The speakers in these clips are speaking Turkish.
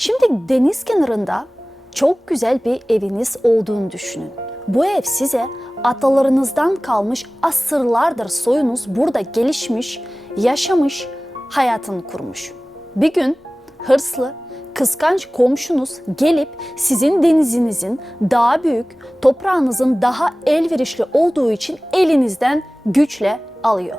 Şimdi deniz kenarında çok güzel bir eviniz olduğunu düşünün. Bu ev size atalarınızdan kalmış asırlardır soyunuz burada gelişmiş, yaşamış, hayatını kurmuş. Bir gün hırslı, kıskanç komşunuz gelip sizin denizinizin daha büyük, toprağınızın daha elverişli olduğu için elinizden güçle alıyor.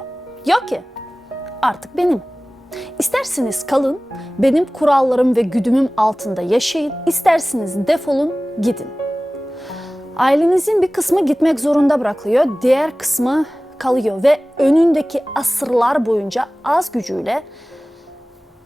Yok ki artık benim. İsterseniz kalın, benim kurallarım ve güdümüm altında yaşayın, isterseniz defolun, gidin. Ailenizin bir kısmı gitmek zorunda bırakılıyor, diğer kısmı kalıyor ve önündeki asırlar boyunca az gücüyle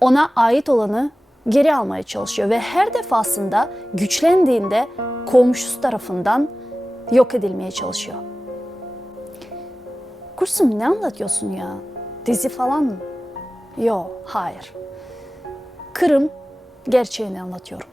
ona ait olanı geri almaya çalışıyor ve her defasında güçlendiğinde komşusu tarafından yok edilmeye çalışıyor. Kursum ne anlatıyorsun ya? Dizi falan mı? Yo, hayır. Kırım gerçeğini anlatıyorum.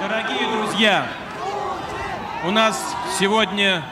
Дорогие друзья, у нас сегодня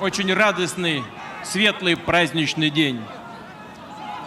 очень радостный, светлый праздничный день.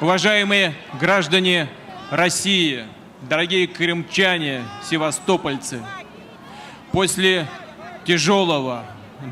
Уважаемые граждане России, дорогие крымчане, севастопольцы, после тяжелого,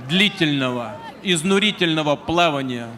длительного, изнурительного плавания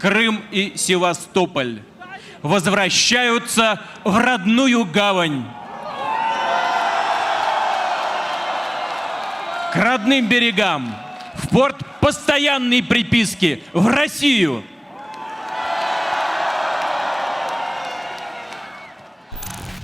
Крым и Севастополь возвращаются в родную гавань. к родным берегам, в порт постоянной приписки, в Россию.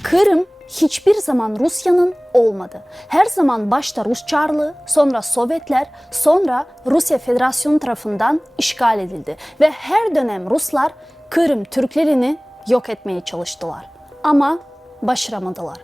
Kırım hiçbir zaman Rusya'nın olmadı. Her zaman başta Rus Çarlığı, sonra Sovyetler, sonra Rusya Federasyonu tarafından işgal edildi. Ve her dönem Ruslar Kırım Türklerini yok etmeye çalıştılar. Ama başaramadılar.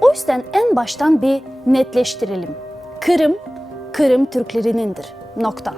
O yüzden en baştan bir netleştirelim. Kırım, Kırım Türklerinindir. Nokta.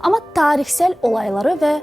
Ama tarihsel olayları ve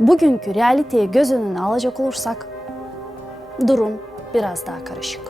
bugünkü realiteyi göz önüne alacak olursak durum biraz daha karışık.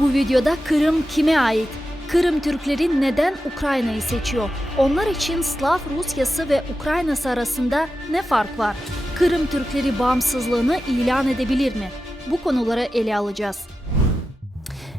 Bu videoda Kırım kime ait? Kırım Türkleri neden Ukrayna'yı seçiyor? Onlar için Slav Rusyası ve Ukraynası arasında ne fark var? Kırım Türkleri bağımsızlığını ilan edebilir mi? Bu konuları ele alacağız.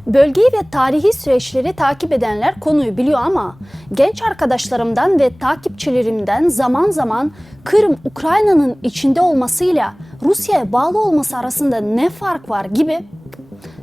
Bölgeyi ve tarihi süreçleri takip edenler konuyu biliyor ama genç arkadaşlarımdan ve takipçilerimden zaman zaman Kırım Ukrayna'nın içinde olmasıyla Rusya'ya bağlı olması arasında ne fark var gibi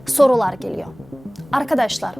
sorular geliyor. Arkadaşlar,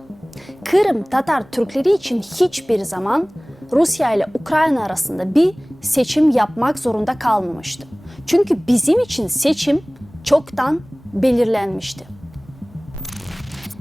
Kırım Tatar Türkleri için hiçbir zaman Rusya ile Ukrayna arasında bir seçim yapmak zorunda kalmamıştı. Çünkü bizim için seçim çoktan belirlenmişti.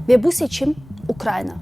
Ve bu seçim Ukrayna.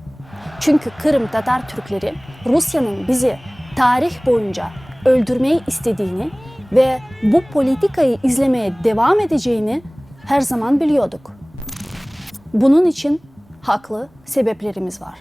Çünkü Kırım Tatar Türkleri Rusya'nın bizi tarih boyunca öldürmeyi istediğini ve bu politikayı izlemeye devam edeceğini her zaman biliyorduk. Bunun için haklı sebeplerimiz var.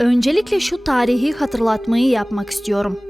Öncelikle şu tarihi hatırlatmayı yapmak istiyorum.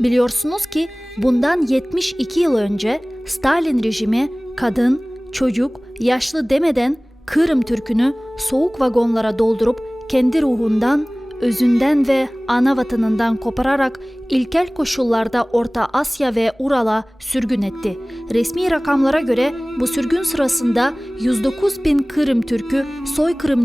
Biliyorsunuz ki bundan 72 yıl önce Stalin rejimi kadın, çocuk, yaşlı demeden Kırım Türk'ünü soğuk vagonlara doldurup kendi ruhundan, özünden ve ana vatanından kopararak ilkel koşullarda Orta Asya ve Ural'a sürgün etti. Resmi rakamlara göre bu sürgün sırasında 109 bin Kırım Türk'ü soykırım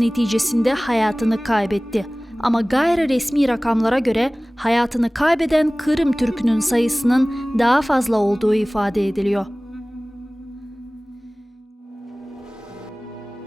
neticesinde hayatını kaybetti. Ama gayri resmi rakamlara göre hayatını kaybeden Kırım Türk'ünün sayısının daha fazla olduğu ifade ediliyor.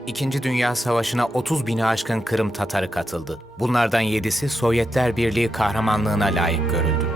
İkinci Dünya Savaşı'na 30 bini aşkın Kırım Tatarı katıldı. Bunlardan 7'si Sovyetler Birliği kahramanlığına layık görüldü.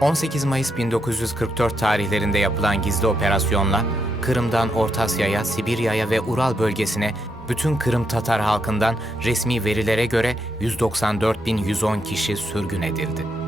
18 Mayıs 1944 tarihlerinde yapılan gizli operasyonla Kırım'dan Orta Asya'ya, Sibirya'ya ve Ural bölgesine bütün Kırım Tatar halkından resmi verilere göre 194.110 kişi sürgün edildi.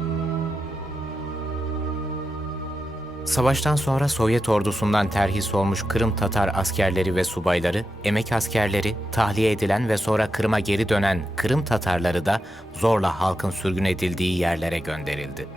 Savaştan sonra Sovyet ordusundan terhis olmuş Kırım Tatar askerleri ve subayları, emek askerleri, tahliye edilen ve sonra Kırım'a geri dönen Kırım Tatarları da zorla halkın sürgün edildiği yerlere gönderildi.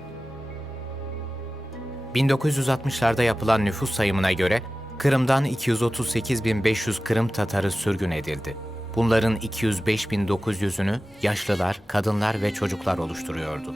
1960'larda yapılan nüfus sayımına göre Kırım'dan 238.500 Kırım Tatarı sürgün edildi. Bunların 205.900'ünü yaşlılar, kadınlar ve çocuklar oluşturuyordu.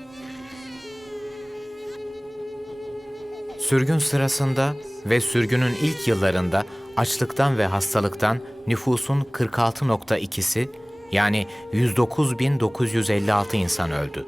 Sürgün sırasında ve sürgünün ilk yıllarında açlıktan ve hastalıktan nüfusun 46.2'si yani 109.956 insan öldü.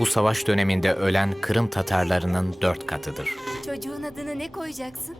Bu savaş döneminde ölen Kırım Tatarlarının dört katıdır. Çocuğun adını ne koyacaksın?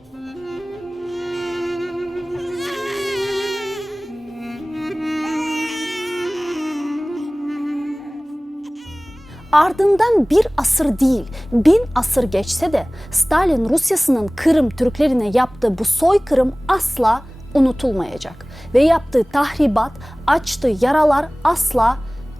Ardından bir asır değil, bin asır geçse de Stalin Rusyasının Kırım Türklerine yaptığı bu soykırım asla unutulmayacak. Ve yaptığı tahribat, açtığı yaralar asla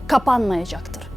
kapanmayacaktır.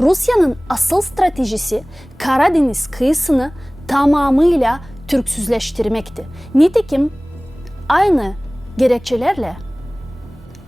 Rusya'nın asıl stratejisi Karadeniz kıyısını tamamıyla Türksüzleştirmekti. Nitekim aynı gerekçelerle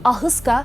Ahıska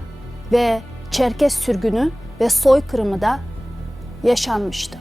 ve Çerkes sürgünü ve soykırımı da yaşanmıştı.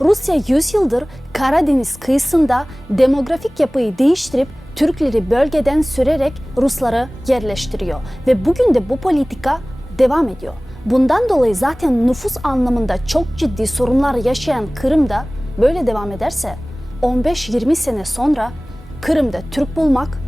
Rusya 100 yıldır Karadeniz kıyısında demografik yapıyı değiştirip Türkleri bölgeden sürerek Rusları yerleştiriyor ve bugün de bu politika devam ediyor. Bundan dolayı zaten nüfus anlamında çok ciddi sorunlar yaşayan Kırım'da böyle devam ederse 15-20 sene sonra Kırım'da Türk bulmak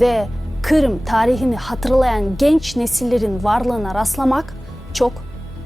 ve Kırım tarihini hatırlayan genç nesillerin varlığına rastlamak çok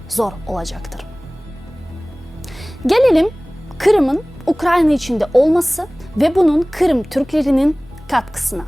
zor olacaktır. Gelelim Kırım'ın Ukrayna içinde olması ve bunun Kırım Türklerinin katkısına.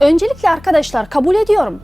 Öncelikle arkadaşlar kabul ediyorum.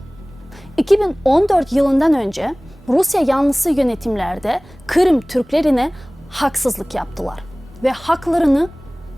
2014 yılından önce Rusya yanlısı yönetimlerde Kırım Türklerine haksızlık yaptılar ve haklarını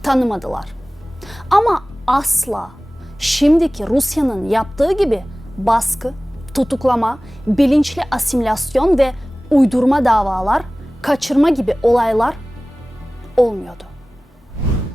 tanımadılar. Ama asla şimdiki Rusya'nın yaptığı gibi baskı, tutuklama, bilinçli asimilasyon ve uydurma davalar, kaçırma gibi olaylar olmuyordu.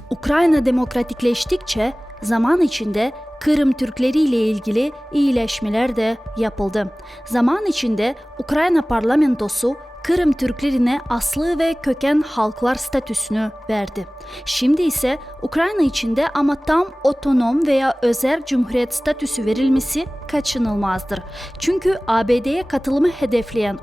Ukrayna demokratikleştikçe zaman içinde Kırım Türkleri ile ilgili iyileşmeler de yapıldı. Zaman içinde Ukrayna parlamentosu Kırım Türklerine aslı ve köken halklar statüsünü verdi. Şimdi ise Ukrayna içinde ama tam otonom veya özel cumhuriyet statüsü verilmesi kaçınılmazdır. Çünkü ABD'ye katılımı hedefleyen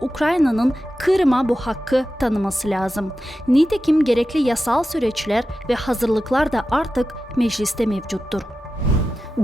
Ukrayna'nın Kırım'a bu hakkı tanıması lazım. Nitekim gerekli yasal süreçler ve hazırlıklar da artık mecliste mevcuttur.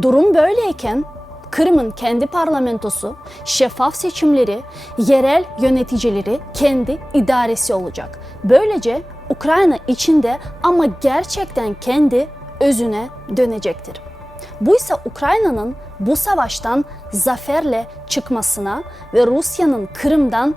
Durum böyleyken Kırım'ın kendi parlamentosu, şeffaf seçimleri, yerel yöneticileri kendi idaresi olacak. Böylece Ukrayna içinde ama gerçekten kendi özüne dönecektir. Bu ise Ukrayna'nın bu savaştan zaferle çıkmasına ve Rusya'nın Kırım'dan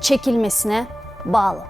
çekilmesine bağlı.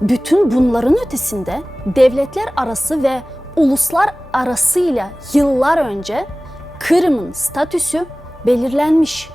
Bütün bunların ötesinde devletler arası ve uluslar arasıyla yıllar önce Kırım'ın statüsü belirlenmiş.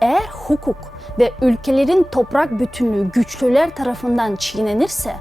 Eğer hukuk ve ülkelerin toprak bütünlüğü güçlüler tarafından çiğnenirse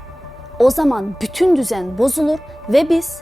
o zaman bütün düzen bozulur ve biz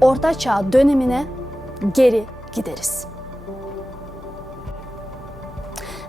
Orta Çağ dönemine geri gideriz.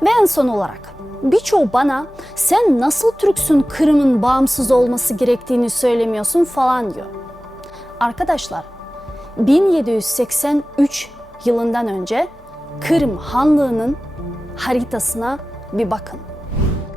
Ve en son olarak birçoğu bana sen nasıl Türksün Kırım'ın bağımsız olması gerektiğini söylemiyorsun falan diyor. Arkadaşlar 1783 yılından önce Kırım Hanlığı'nın haritasına bir bakın.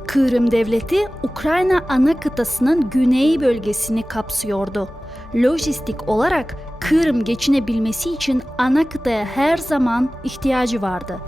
Kırım Devleti Ukrayna ana kıtasının güney bölgesini kapsıyordu. Lojistik olarak Kırım geçinebilmesi için ana kıtaya her zaman ihtiyacı vardı.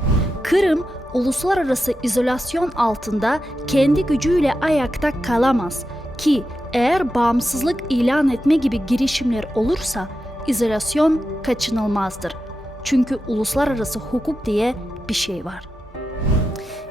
Kırım uluslararası izolasyon altında kendi gücüyle ayakta kalamaz ki eğer bağımsızlık ilan etme gibi girişimler olursa izolasyon kaçınılmazdır. Çünkü uluslararası hukuk diye bir şey var.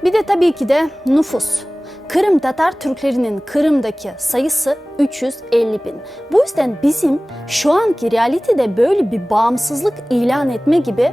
Bir de tabii ki de nüfus. Kırım Tatar Türklerinin Kırım'daki sayısı 350 bin. Bu yüzden bizim şu anki realitede böyle bir bağımsızlık ilan etme gibi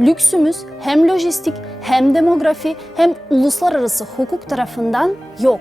lüksümüz hem lojistik hem demografi hem uluslararası hukuk tarafından yok.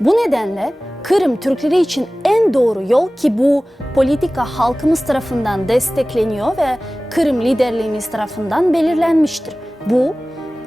Bu nedenle Kırım Türkleri için en doğru yol ki bu politika halkımız tarafından destekleniyor ve Kırım liderliğimiz tarafından belirlenmiştir. Bu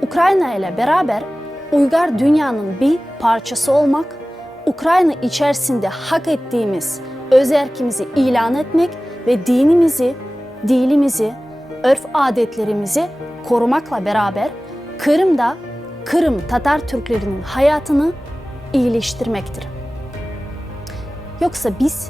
Ukrayna ile beraber uygar dünyanın bir parçası olmak, Ukrayna içerisinde hak ettiğimiz özerkimizi ilan etmek ve dinimizi, dilimizi, örf adetlerimizi korumakla beraber Kırım'da Kırım Tatar Türklerinin hayatını iyileştirmektir. Yoksa biz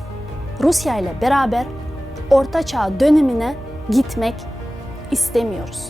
Rusya ile beraber Orta Çağ dönemine gitmek istemiyoruz.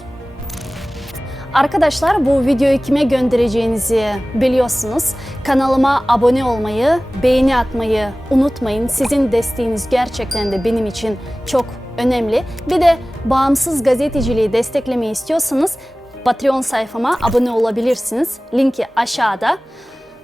Arkadaşlar bu videoyu kime göndereceğinizi biliyorsunuz. Kanalıma abone olmayı, beğeni atmayı unutmayın. Sizin desteğiniz gerçekten de benim için çok önemli. Bir de bağımsız gazeteciliği desteklemeyi istiyorsanız Patreon sayfama abone olabilirsiniz. Linki aşağıda.